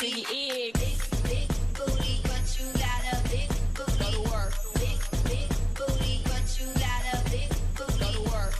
booty is. Big, big booty, but you got a big booty. Go to work. Big, big booty, but you got a big booty. Go to work.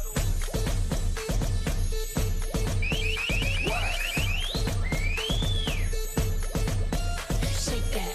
Shake that.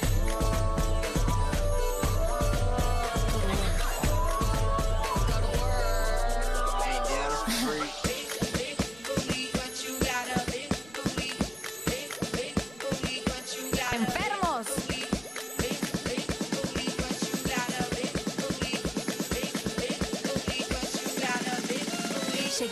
Go to work. Ain't down the street.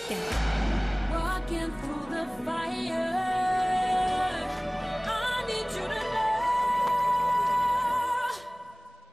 That. Walking through the fire. I need you to know.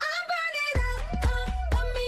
I'm burning up, me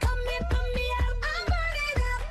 come and me. I'm burning up,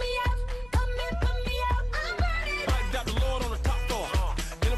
me come and me up. The Lord on the top floor. In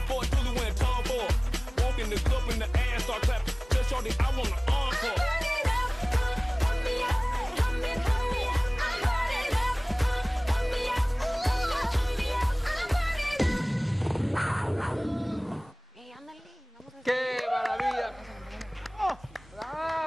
in the club in the ass, start clapping. I want an encore.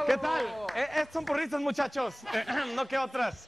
¿Qué tal? Eh, son porristas, muchachos. Eh, no que otras.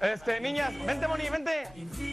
Este, niñas, vente, Moni, vente.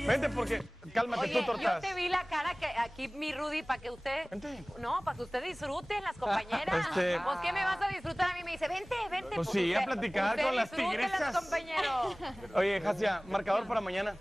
Vente porque cálmate Oye, tú, yo tortas. te vi la cara que aquí, mi Rudy, para que usted. Vente. No, para que usted disfrute, las compañeras. Este- Pues, ¿qué me vas a disfrutar a mí? Me dice, vente, vente. Pues sí, a platicar usted con las tigresas. compañero. Oye, Jasia, marcador para mañana.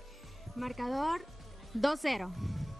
Marcador 2-0.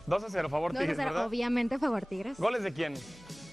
2 a 0, favor, 2 Tigres, 0, ¿verdad? obviamente favor Tigres. ¿Goles de quién?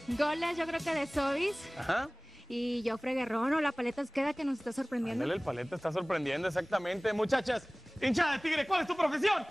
Goles yo creo que de Sobis Ajá. Y Jofre Guerrón o la paleta queda que nos está sorprendiendo. Ándale, el paleta está sorprendiendo, exactamente. Muchachas, hinchada de tigre, ¿cuál es tu profesión?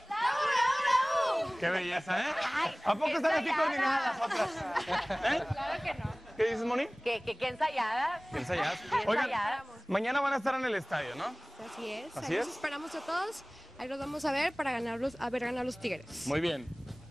¡Qué belleza, eh! Ay, ¿A poco están así coordinadas otras? ¿Eh? Claro que no. ¿Qué dices, Moni? Que, que, que ensayadas. ¿Qué ensayas? Bien Oigan, ensayadas. mañana van a estar en el estadio, ¿no? Así es. Así ahí es. los esperamos a todos. Ahí los vamos a ver para ganarlos, a ver ganar los Tigres. Muy bien.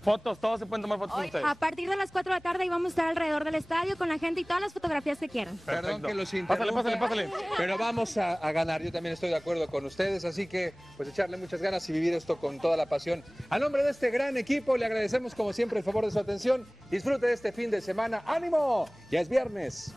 Fotos, todos se pueden tomar fotos con ustedes. A partir de las 4 de la tarde íbamos a estar alrededor del estadio con la gente y todas las fotografías que quieran. Perdón que los Pásale, pásale, pásale. Pero vamos a, a ganar. Yo también estoy de acuerdo con ustedes. Así que, pues, echarle muchas ganas y vivir esto con toda la pasión. A nombre de este gran equipo, le agradecemos como siempre el favor de su atención. Disfrute de este fin de semana. ¡Ánimo! Ya es viernes.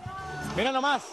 Mira nomás.